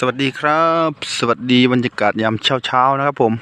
สวัสดีครับ สวัสดีบรรยากาศยามเช้าเช้านะครับผม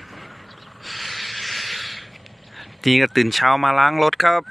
นี่ก็ตื่นเช้ามาล้างรถครับ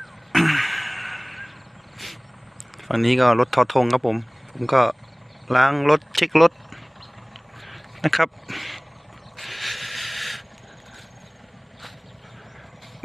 ฝั่งนี้ก็รถทอทงครับผม ผมก็ล้างรถเช็ครถนะครับ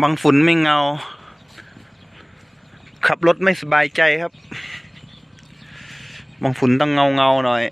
บางฝุ่นไม่เงา ขับรถไม่สบายใจครับ บางฝุ่นต้องเงาเงาหน่อย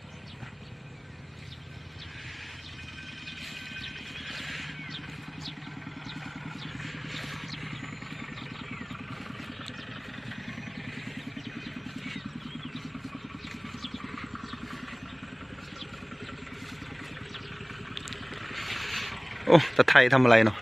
โอ้ตะไทยทำอะไรเนาะ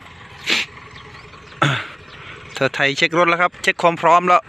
ตะไทยเช็ครถแล้วครับ เช็คความพร้อมแล้ว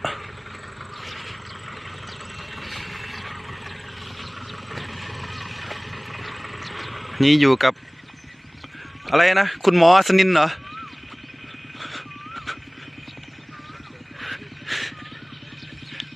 นี่อยู่กับ อะไรนะ คุณหมอสนินเหรอ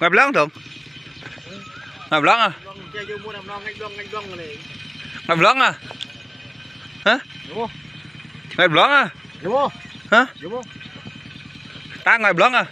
งับล้างถุงงับล้างอะงับล้างอะฮะ Ngập lắm à Đúng không? Hả? Đúng không? Ta ngập lắm à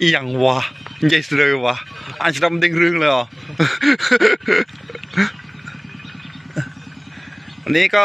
อีหยังวะใหญ่สุดเลยวะอันจะทำเด้งเรื่องเลยเหรอวันนี้ก็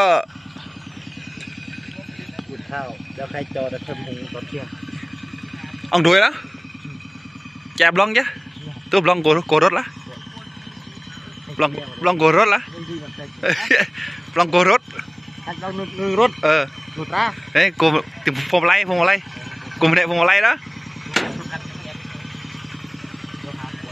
Quỳt thao, cho khai cho đã thâm hùng có chưa? เองด้วยนะแจบลองจ้ะตัวลองโกโกรถละลองลองโกรถละ Không đi mà chạy. ลองโกรถ Anh long nương nương rốt, เออ rốt ra. เฮ้ยกูติดพวงมาลัยพวงมาลัยกูไม่ได้พวงมาลัยนะ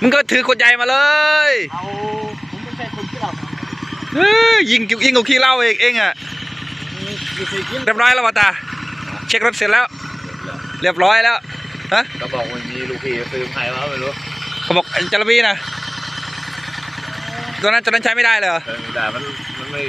มึงก็ถือกดใหญ่มาเลย Ao, cũng có xe không chứ đâu. เฮ้ยยิงยิงกับขี้เหล้าเองเองอะ Đi xe kiếm. เรียบร้อยแล้ววะตา เช็ครถเสร็จแล้ว เรียบร้อยแล้วฮะก็บอกวันนี้ลูกพี่ซื้อใครวะไม่รู้เขาบอกไอ้จระบีนะ ตัวนั้นตัวนั้นใช้ไม่ได้เลยเหรอเออแต่มันมันไม่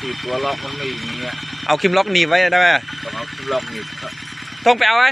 ตีตัวล็อกมันไม่มีอะเอาคิมล็อกหนีบไว้ได้ไหมต้องเอาล็อกนี่ต้องไปเอาไว้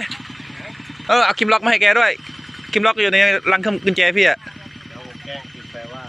เออเอาคิมล็อกมาให้แกด้วย คิมล็อกอยู่ในรังเครื่องกุญแจพี่อะ Đâu khen thì phải ว่า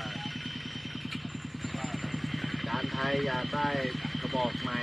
จานไทยอย่าใต้กระบอกใหม่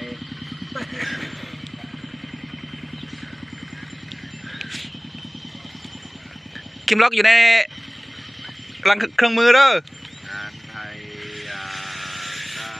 คิมล็อกอยู่ในรังเครื่องมือเด้อ งานไทยอยาได้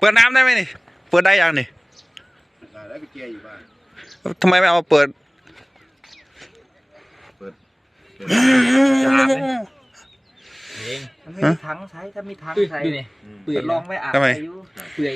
เปิดน้ำได้ไหมนี่ เปิดได้ยังนี่ได้แล้วเจียอยู่บ้านทำไมไม่เอาเปิดจามเลยมันไม่มีถังใช้ถ้ามีถังใช้เปื่อยลองไว้อาบทำไมอายุเปื่อย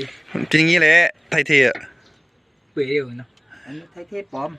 เป็นอย่างนี้แหละไทยเทอะเปื่อยเดียวเนาะอันนี้ไทยเทปลอม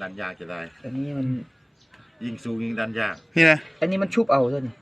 ดันยากจะได้ อันนี้มันยิงสูงยิงดันยาก นี่นะ อันนี้มันชุบเอาซะนี่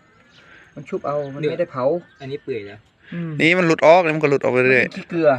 มันชุบเอา มันไม่ได้เผา อันนี้เปื่อยแล้ว นี่มันหลุดออกแล้วมันก็หลุดออกไปมันเรื่อยเป็นขี้เกลือ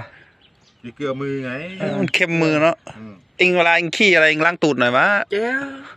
มีเกลือมือไงเออมันเค็มมือเนาะอืมเองเวลาเองขี้อะไรเองล้างตูดหน่อยวะเจ้า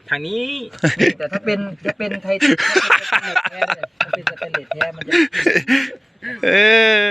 ทางนี้ แต่ถ้าเป็นจะเป็นไทยถ้าเป็นสแตนเลสแท้เนี่ยถ้าเป็นสแตนเลสแท้มันจะเอ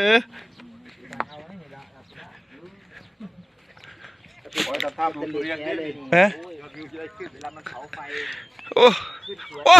อเอาให้เห็นละสแตนเลสแท้เลยนี่ฮะโอ้ยยอดวิวจะได้ขึ้นเวลามันเผาไฟโอ้ขึ้นสวยโอ้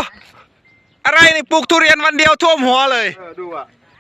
อะไรนี่ปลูกทุเรียนวันเดียวท่วมหัวเลยเออ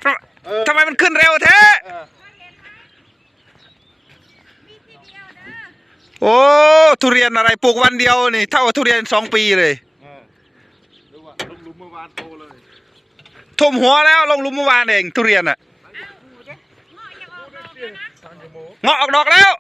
ดูอะทำทำไมมันขึ้นเร็วแท้โอ้ทุเรียนอะไรปลูกวันเดียวนี่เท่ากับทุเรียนสองปีเลย เออดูอะลุมลุมเมื่อวานโตเลยท่วมหัวแล้วลงหลุมเมื่อวานเองทุเรียนอะเงาะออกดอกแล้ว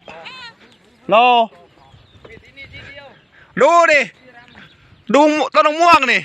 โนดูดิดูต้นมะม่วงนี่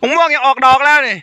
มะม่วงยังออกดอกแล้วนี่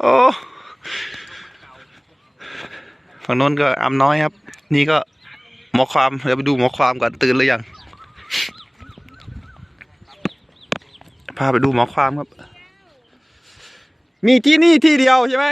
โอ้ฝั่งโน้นก็อำน้อยครับ นี่ก็หมอความเดี๋ยวไปดูหมอความก่อนตื่นหรือยังพาไปดูหมอความครับ มีที่นี่ที่เดียวใช่ไหม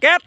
แก๊ส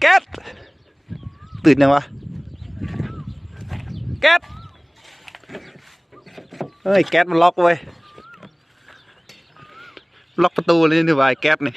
แก๊สตื่นยังวะแก๊ส เฮ้ยแก๊สมันล็อกเว้ยล็อกประตูเลยนี่วายแก๊สนี่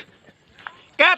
แก๊ส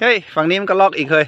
เฮ้ยฝั่งนี้มันก็ล็อกอีกเคย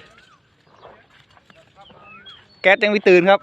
แก๊สยังไม่ตื่นครับ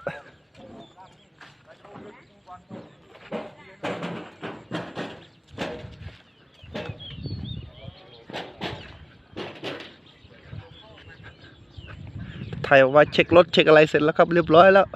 ไทยบอกว่าเช็ครถเช็คอะไรเสร็จแล้วครับเรียบร้อยแล้ว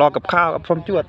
รอกับข้าวกับพร้อมจวด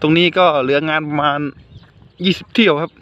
ตรงนี้ก็เหลืองานประมาณยี่สิบเที่ยวครับ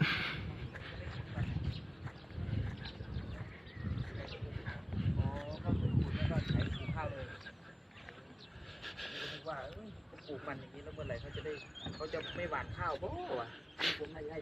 ว่าเอ้ยปลูกมันอย่างนี้แล้วเมื่อไหร่เขาจะได้เขาจะไม่หว่านข้าวเพราะว่าผมให้ให้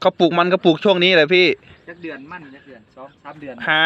เขาปลูกมันก็ปลูกช่วงนี้แหละพี่จักเดือนมั่นจักเดือนสองสามเดือนหา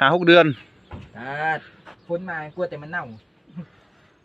หาหกเดือน อ่า พ้นมากลัวแต่มันเน่า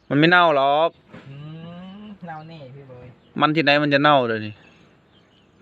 มันไม่เน่าหรอก อืมเน่าแน่พี่บอยมันที่ไหนมันจะเน่าเลยนี่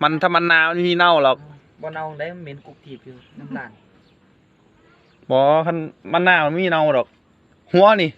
มันถ้ามันนามันไม่มีเน่าหรอกบ่เน่าได้มันเหม็นกุกทีบอยู่น้ำลานบอกคันมันนามันไม่มีเน่าหรอก หัวนี่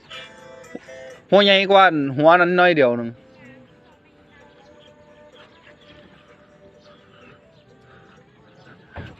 หัวใหญ่กว่าหัวนั้นน้อยเดียวหนึ่ง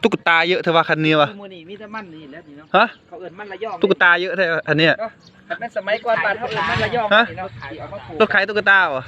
ตุ๊กตาเยอะเธอว่าคันนี้วะคือมือนี่มีแต่มันนี่แหล้วนี่เนาะฮะเขาเอิ้นมันระยองตุ๊กตาเยอะเธออันเนี้ยแต่แม่สมัยก่อนบ้านเขาเอิ้นมันระยองฮะนี่เนาะที่เอามาปลูกรถขายตุ๊กตาวะ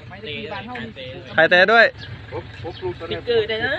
สมัยตะกี้บ้านเฮานี่ปลูกขายแต่ด้วยผมผมปลูกตอนติ๊นี้กเกอร์ได้นะ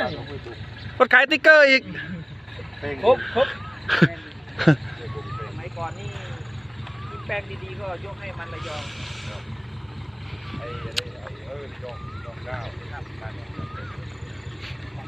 รถขายติ๊กเกอร์อีกครบครบสมัยก่อนนี่ยิ่งแปลงดีๆก็ยกให้มันระยองไอ้ไอ้ไอ้เออยองยองเก้า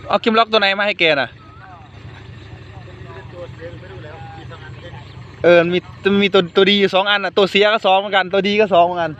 เอาคิมล็อกตัวไหนมาให้แกน่ะ เออ มีมีตัวตัวดีอยู่สองอันอะ ตัวเสียก็สองเหมือนกัน ตัวดีก็สองเหมือนกัน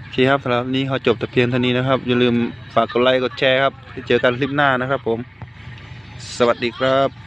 โอเคครับสำหรับวันนี้เขาจบแต่เพียงเท่านี้นะครับ อย่าลืมฝากกดไลค์ กดแชร์ครับ เจอกันคลิปหน้านะครับผม สวัสดีครับ